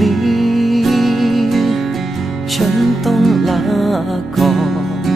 นี้ ฉันต้องลาก่อน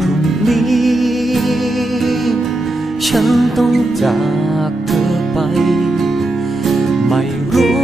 พรุ่งนี้ ฉันต้องจากเธอไป ไม่รู้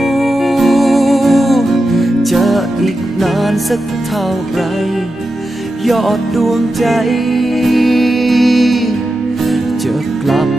จะอีกนานสักเท่าไร ยอดดวงใจ จะกลับ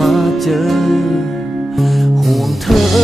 มาเจอ ห่วงเธอ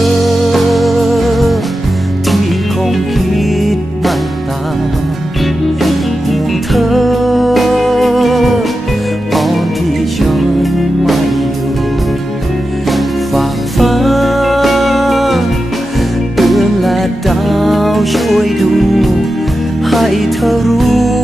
ให้เธอรู้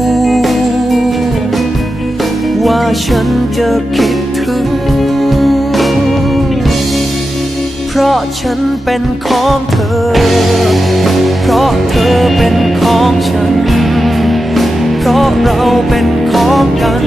ว่าฉันจะคิดถึง เพราะฉันเป็นของเธอ เพราะเธอเป็นของฉัน เพราะเราเป็นของกัน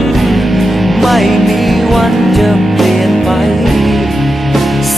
ไม่มีวันจะเปลี่ยนไป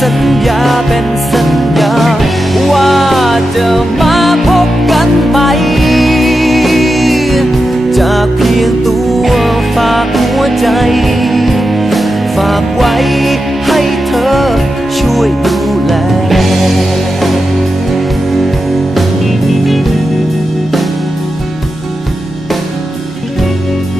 สัญญาเป็นสัญญา ว่าจะม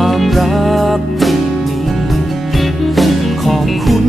ความรักที่มีขอบคุณ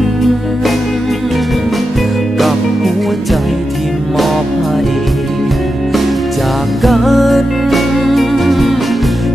กับหัวใจที่มอบให้จากกัน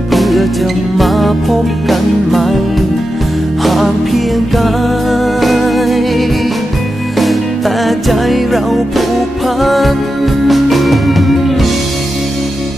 เพื่อจะมาพบกันใหม่ห่างเพียงกายแต่ใจเราผูกพัน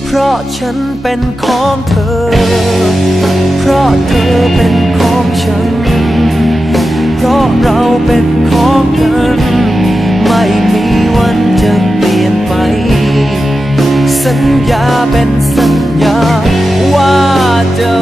เพราะฉันเป็นของเธอ พราะเธอเป็นของฉัน เพราะเราเป็นของกัน ไม่มีวันจะเปลี่ยนไป สัญญาเป็นสัญญาว่าจะ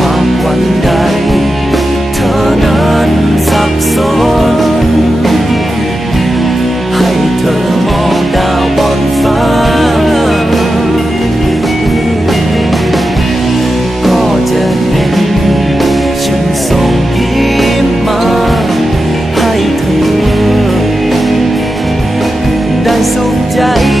ได้สุ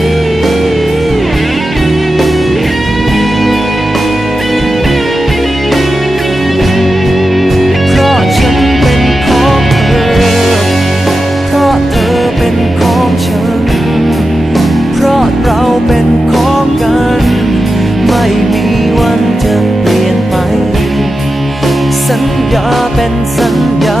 ญญาเป็นสัญญา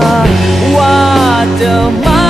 ว่าจะมา